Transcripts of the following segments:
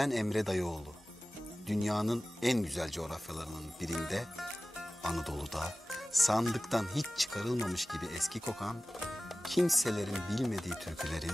Ben Emre Dayıoğlu. Dünyanın en güzel coğrafyalarının birinde, Anadolu'da sandıktan hiç çıkarılmamış gibi eski kokan, kimselerin bilmediği türkülerin,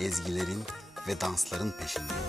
ezgilerin ve dansların peşindeyim.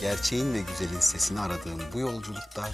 Gerçeğin ve güzelin sesini aradığım bu yolculukta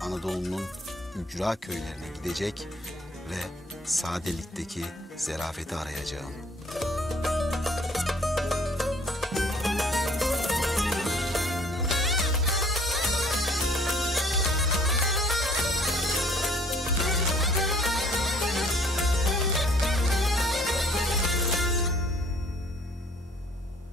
Anadolu'nun ücra köylerine gidecek ve sadelikteki zerafeti arayacağım.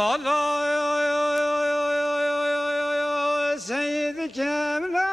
Mala Seyyid Kemla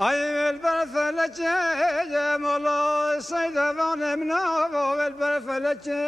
Ay vel berfelece Mala Seyyid Vanemna Vel berfelece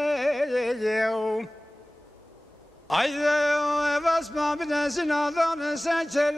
Ayde basma bir de sinadan seçelece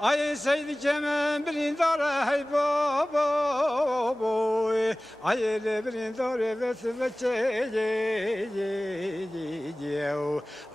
Ay seydi kemen birindar hey baba boy. Ay ele birindar evet veçe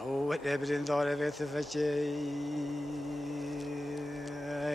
O ele birindar evet veçe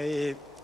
Kapada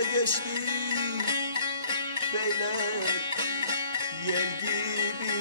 de geçti Beyler yer gibi.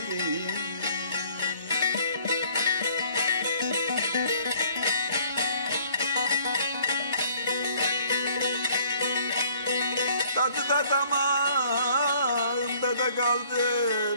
Tadı da damağımda da kaldı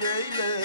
beyler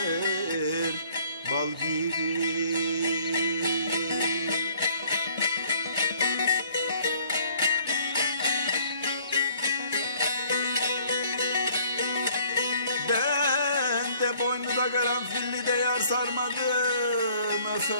boynuna karanfilli de yar sarmadım öf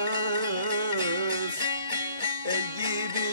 El gibi.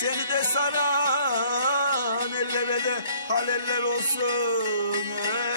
Seni de saran ellere de haleller olsun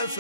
öf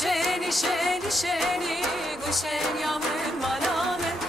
Şeni şeni şeni gülşen yavrum alamet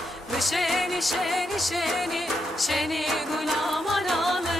Şeni şeni şeni şeni gulam alamet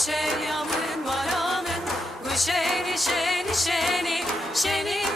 guşer yavrum varanın guşer şeni şeni şeni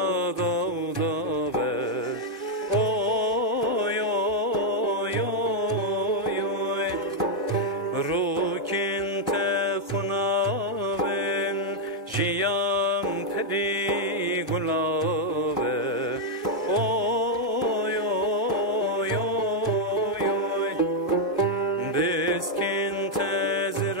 انتظر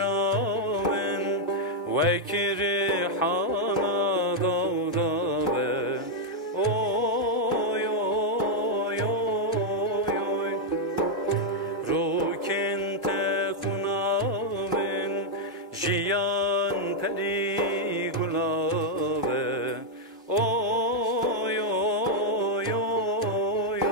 من وكر حال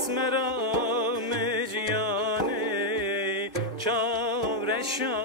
esmerame ciane çavreşan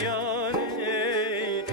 tejyane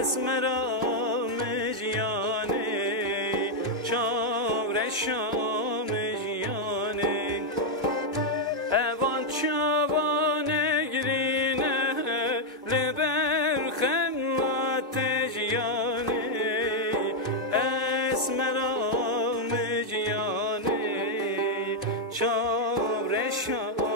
Esmera mejyane Çavreşa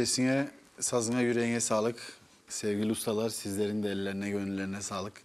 Sesine, sazına, yüreğine sağlık. Sevgili ustalar sizlerin de ellerine, gönüllerine sağlık.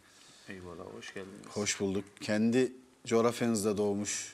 Eyvallah hoş geldiniz. Hoş bulduk. Kendi coğrafyanızda doğmuş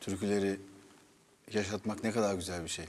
türküleri yaşatmak ne kadar güzel bir şey.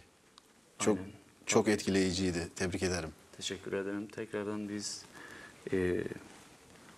Çok Aynen. çok etkileyiciydi. Tebrik ederim. Teşekkür ederim. Tekrardan biz e,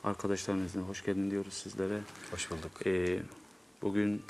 arkadaşlarınızla hoş geldin diyoruz sizlere. Hoş bulduk. E, bugün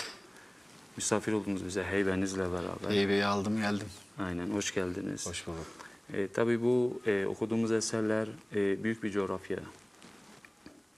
misafir oldunuz bize heybenizle beraber. Heybeyi aldım geldim. Aynen hoş geldiniz. Hoş bulduk. E, tabii bu e, okuduğumuz eserler e, büyük bir coğrafya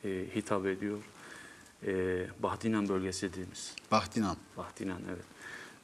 e, hitap ediyor. E, Bahtinan bölgesi dediğimiz. Bahtinan. Bahtinan evet.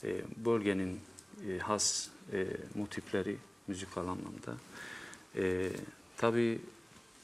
E, bölgenin e, has e, motifleri müzikal anlamda. E, tabii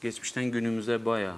geçmişten günümüze bayağı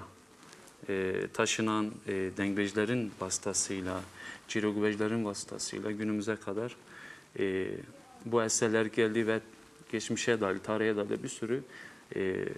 e, taşınan e, dengbejlerin vasıtasıyla, cirogubejlerin vasıtasıyla günümüze kadar e, bu eserler geldi ve geçmişe dair, tarihe dair bir sürü e,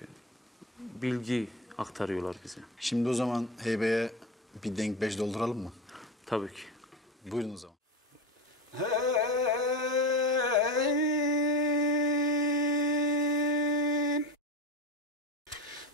bilgi aktarıyorlar bize. Şimdi o zaman heybeye bir denk beş dolduralım mı? Tabii ki. Buyurun o zaman. Hey,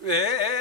ve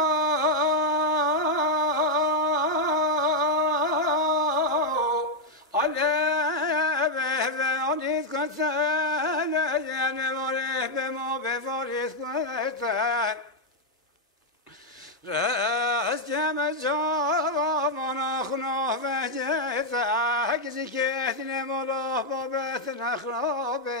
babetine khrabe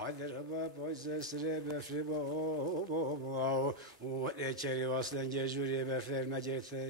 Hadir baba zesre befri baba O eçeri vaslen gecuri befer mecete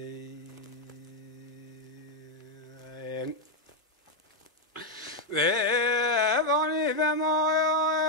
Ve vani be Aleve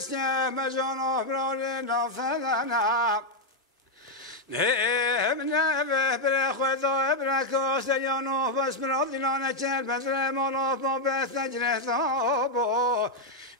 بسنه مجان احبرار نافذنا نه نه به بر خدا بر کاس یانو بس مرا دلانه چل بزر مالا با بس نجره ثابو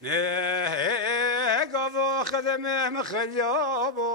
نه گاو خدم مخلیابو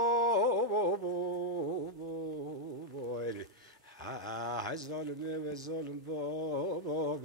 ها ظالم و ظالم بابا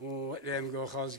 و ام گو خواست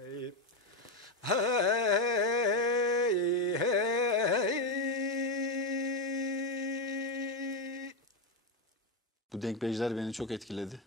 hey hey Bu denkbejler beni çok etkiledi.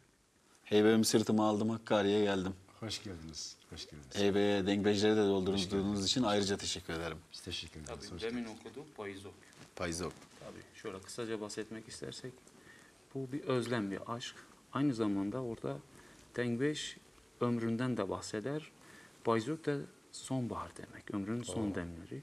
Heybemi sırtıma aldım Hakkari'ye geldim. Hoş geldiniz. Hoş geldiniz. Heybeye denkbejleri de doldurduğunuz için ayrıca teşekkür ederim. Biz teşekkür ederiz. Tabii Hoş demin okuduk Payızok. Payzok. Tabii şöyle kısaca bahsetmek istersek bu bir özlem, bir aşk. Aynı zamanda orada Dengbeş ömründen de bahseder. Bayzok da sonbahar demek, ömrünün son demleri.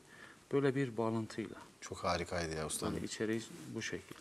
Böyle bir bağlantıyla. Çok harikaydı ya ustam. Yani içeriği bu şekil.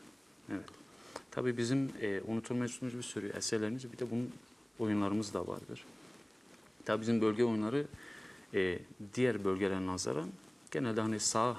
Evet. Tabii bizim e, unutulmayacağımız bir sürü eserlerimiz, bir de bunun oyunlarımız da vardır. Tabii bizim bölge oyunları e, diğer bölgelere nazaran genelde hani sağa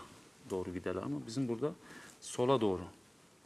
doğru giderler ama bizim burada sola doğru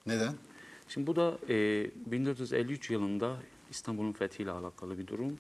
Neden? Şimdi bu da e, 1453 yılında İstanbul'un fethiyle alakalı bir durum.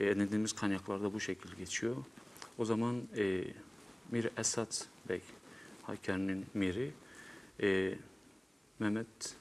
E, edindiğimiz kaynaklarda bu şekilde geçiyor. O zaman e, Mir Esat Bey, Hakkari'nin miri, e, Mehmet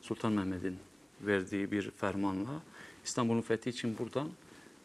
Sultan Mehmet'in verdiği bir fermanla İstanbul'un fethi için buradan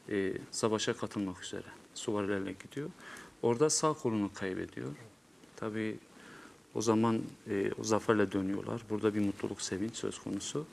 e, savaşa katılmak üzere suvarilerle gidiyor. Orada sağ kolunu kaybediyor. Tabii o zaman e, o zaferle dönüyorlar. Burada bir mutluluk, sevinç söz konusu.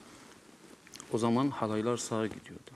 O zaman halaylar sağa gidiyordu.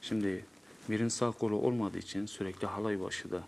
Şimdi Mir'in sağ kolu olmadığı için sürekli halay başı da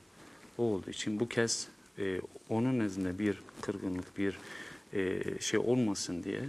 o olduğu için bu kez e, onun nezdinde bir kırgınlık, bir e, şey olmasın diye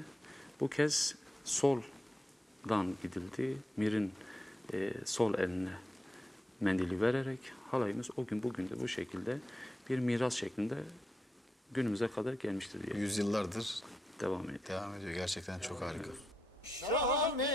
bu kez soldan gidildi. Mir'in e, sol eline mendili vererek halayımız o gün bugün de bu şekilde bir miras şeklinde günümüze kadar gelmiştir diye Yüzyıllardır devam ediyor. devam ediyor. Gerçekten çok harika.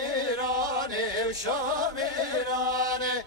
Şamirane, Şamirane,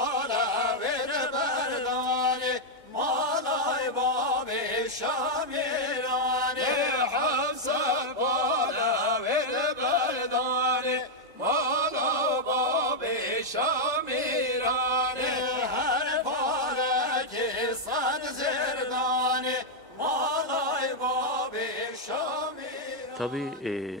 Tabii e,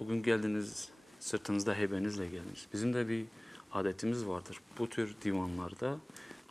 bugün geldiniz, sırtınızda heybenizle geldiniz. Bizim de bir adetimiz vardır. Bu tür divanlarda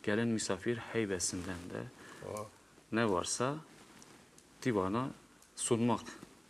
gelen misafir heybesinden de ne varsa divana sunmak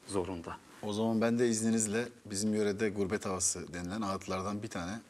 zorunda. O zaman ben de izninizle bizim yörede gurbet havası denilen ağıtlardan bir tane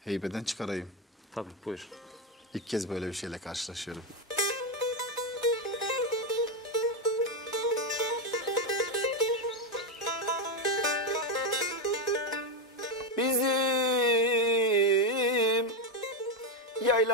heybeden çıkarayım. Tabii buyur. İlk kez böyle bir şeyle karşılaşıyorum.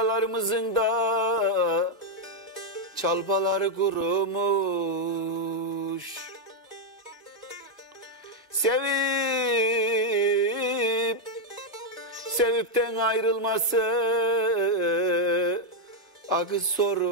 Yaylalarımızın da çalpaları kurumuş. Sevip sevipten ayrılması akı sorumuş.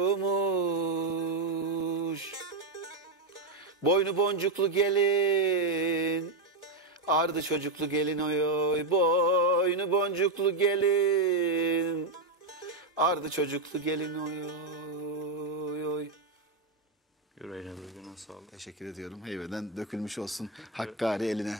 Boynu boncuklu gelin Ardı çocuklu gelin oy oy boynu boncuklu gelin Ardı çocuklu gelin oy oy oy Yüreğine duyguna sağlık. Teşekkür ediyorum. Heybeden dökülmüş olsun Hakkari eline.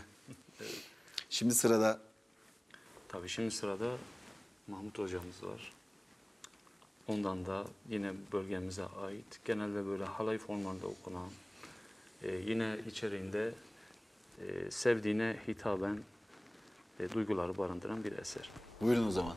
Şimdi sırada Tabii şimdi sırada Mahmut hocamız var. Ondan da yine bölgemize ait genelde böyle halay formlarında okunan e, yine içeriğinde e, sevdiğine hitaben e, duyguları barındıran bir eser. buyurun o zaman.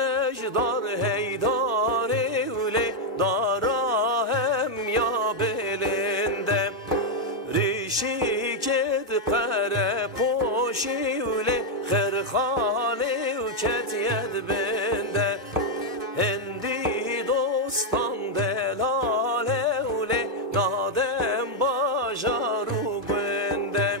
Bajaru bende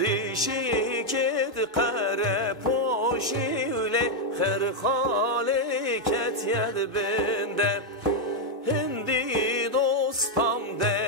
Rişiket kare poşi ule Kherkhale ket yed bende. Hindi dostam Nadem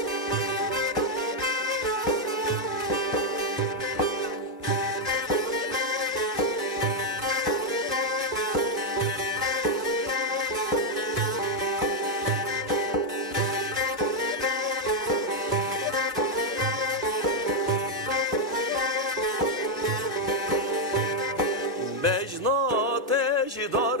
بجنات اجدار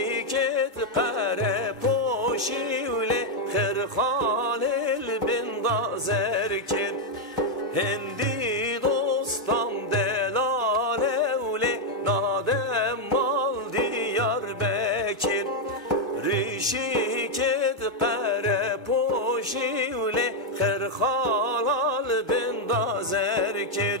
ule kherhalal bendazer kir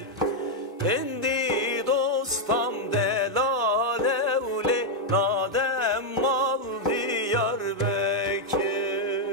Hendi dostam delale ule nadem mal diyar bekir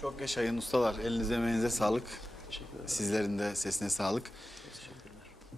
Çok yaşayın ustalar. Elinize emeğinize sağlık. Sizlerin de sesine sağlık.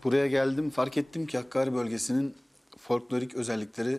Buraya geldim fark ettim ki Hakkari bölgesinin folklorik özellikleri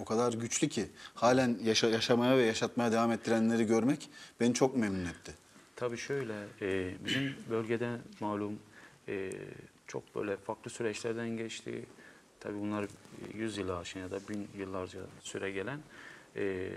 o kadar güçlü ki halen yaşa- yaşamaya ve yaşatmaya devam ettirenleri görmek beni çok memnun etti. Tabii şöyle, e, bizim bölgede malum e, çok böyle farklı süreçlerden geçti. Tabii bunlar 100 yılı aşkın ya da bin yıllarca süre gelen. e,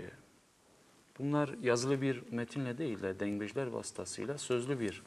bunlar yazılı bir metinle değil de dengeciler vasıtasıyla sözlü bir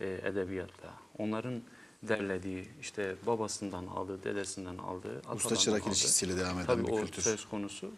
e, edebiyatla. Onların derlediği, işte babasından aldığı, dedesinden aldığı, Usta çırak ilişkisiyle devam eden Tabii bir o kültür. söz konusu.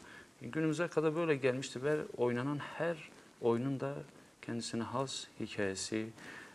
Günümüze kadar böyle gelmişti ve oynanan her oyunun da kendisine has hikayesi,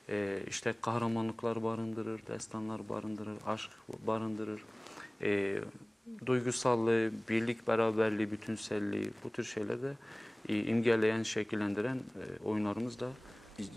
e, işte kahramanlıklar barındırır, destanlar barındırır, aşk barındırır. E, duygusallığı, birlik, beraberliği, bütünselliği bu tür şeyler de e, imgeleyen, şekillendiren oyunlarımız da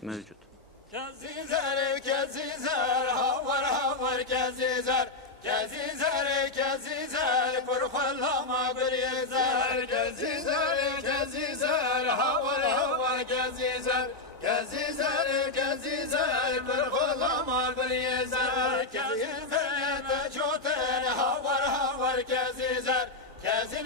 mevcut. Kezizer, kezizer, havar havar kezizer. Kezizer, kezizer, kurfallama bir yezer. Kezizer, kezizer, havar havar kezizer. Kezizer, kezizer, kurfallama bir yezer. Kezizer, tecoten, havar havar kezizer. Kezil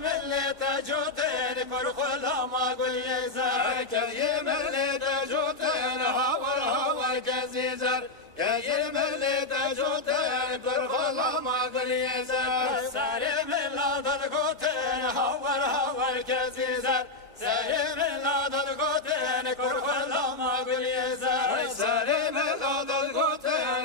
millete cuten, kurfallama gül yezer. Kezil millete cuten, havar havar kezizer. Kezil millete cuten, kurfallama gül yezer. Sari milladan cuten, havar havar kezizer. Sari milladan cuten, kurfallama gül yezer. Sari milladan cuten,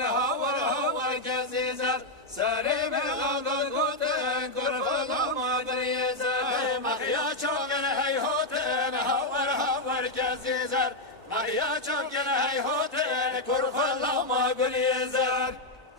havar havar kezizer. Sari milladan cuten, kurfallama gül yezer.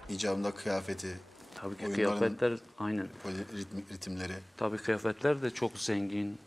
İcabında kıyafeti, Tabii ki oyunların kıyafetler aynen. poli- ritmi- ritimleri. Tabii kıyafetler de çok zengin.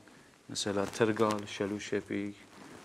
Mesela tergal, şeluşepik,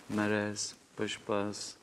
merez, pışpaz,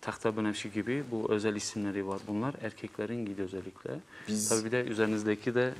tahta benefşi gibi bu özel isimleri var. Bunlar erkeklerin giydiği özellikle. Biz- Tabii bir de üzerinizdeki de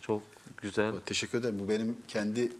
çok güzel. Teşekkür ederim. Bu benim kendi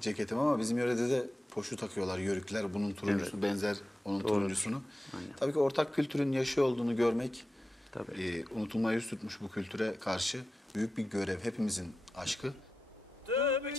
ceketim ama bizim yörede de poşu takıyorlar yörükler. Bunun turuncusu benzer onun Doğru. turuncusunu. Aynen. Tabii ki ortak kültürün yaşıyor olduğunu görmek Tabii. e, unutulmaya yüz tutmuş bu kültüre karşı büyük bir görev. Hepimizin aşkı. Keremi,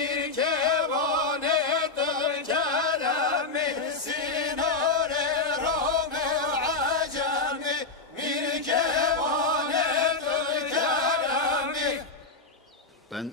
mir kevanetim keremi sinare rame acemi mir kevanetim keremi Ben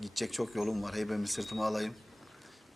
gidecek çok yolum var. Heybemi sırtıma alayım.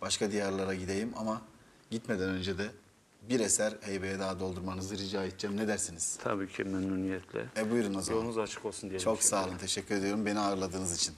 Başka diyarlara gideyim ama gitmeden önce de bir eser heybeye daha doldurmanızı rica edeceğim. Ne dersiniz? Tabii ki memnuniyetle. E buyurun o zaman. Yolunuz açık olsun diyelim. Çok sağ olun. Teşekkür ediyorum beni ağırladığınız için.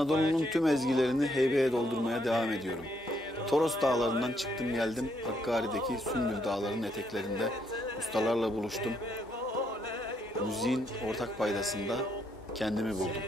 Anadolu'nun tüm ezgilerini heybeye doldurmaya devam ediyorum. Toros dağlarından çıktım geldim. Hakkari'deki Sümbül Dağları'nın eteklerinde ustalarla buluştum. Müziğin ortak paydasında kendimi buldum.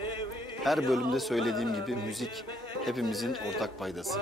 Her bölümde söylediğim gibi müzik hepimizin ortak paydası.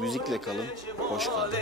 Müzikle kalın, hoş kalın.